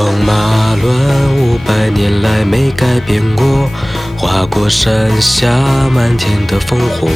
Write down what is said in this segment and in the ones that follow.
风马乱五百年来没改变过，划过山下漫天的烽火。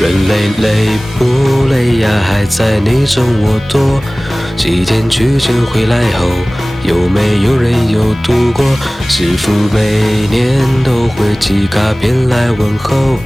人累累不累呀？还在你争我夺。几天取经回来后，有没有人有读过？师傅每年都会寄卡片来问候。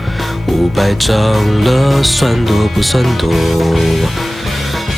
五百张了，算多不算多？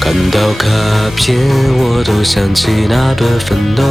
看到卡片，我都想起那段奋斗。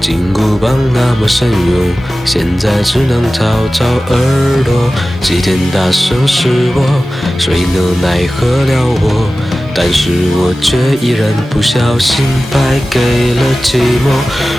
金箍棒那么神勇，现在只能掏掏耳朵。齐天大圣是我，谁能奈何了我？但是我却依然不小心败给了寂寞。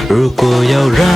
如果要让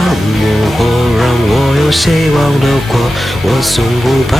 我活，让我有希望的活，我从不怕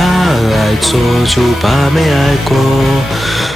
爱错，就怕没爱过。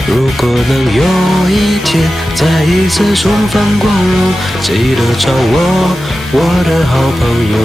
如果能有一天再一次重返光荣，记得找我，我的好朋友。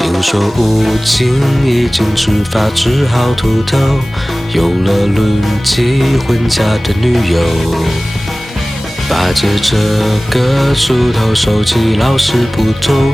听说吴京已经出发，只好秃头，有了论及婚嫁的女友。八戒这个猪头，手机老是不通，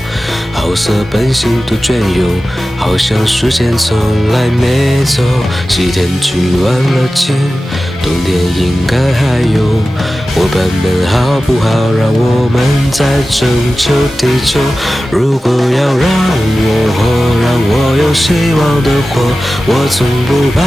好色本性都隽永，好像时间从来没走。西天取完了经，冬天应该还有。伙伴们好不好？让我们再拯救地球。如果要让我，让我希望的火，我从不怕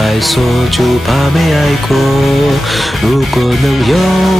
爱锁，就怕没爱过。如果能有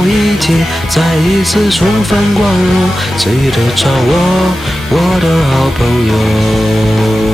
一天再一次重返光荣，记得找我，我的好朋友。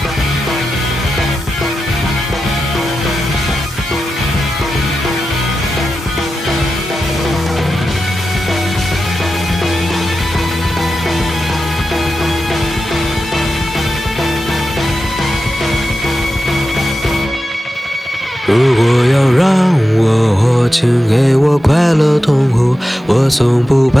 请给我快乐痛苦。我从不怕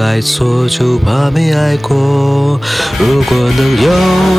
爱错，就怕没爱过。如果能有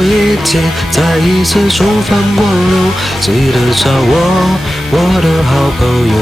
一天再一次重返光荣，记得找我，我的好朋友。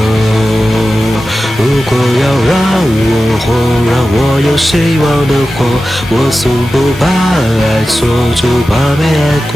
如果要让我活，让我有希望的活，我从不怕爱错，就怕没爱过。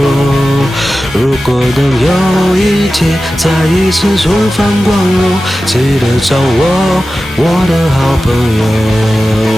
如果能有一天再一次重返光荣，记得找我，我的好朋友。